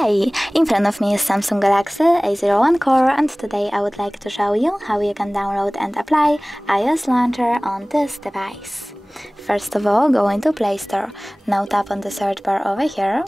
Hi! In front of me is Samsung Galaxy A01 Core and today I would like to show you how you can download and apply iOS Launcher on this device. First of all, go into Play Store. Now tap on the search bar over here,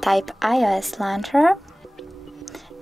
type iOS Launcher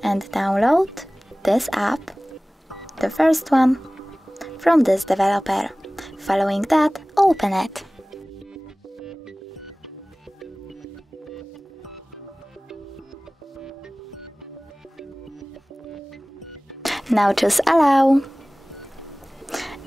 and download this app, the first one, from this developer. Following that, open it. Now choose Allow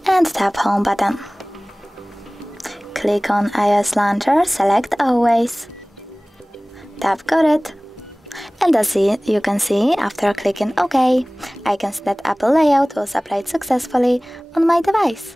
and tap Home button. Click on iOS Launcher, select Always. Tap Got it. And as you can see, after clicking OK, I can see that Apple layout was applied successfully on my device.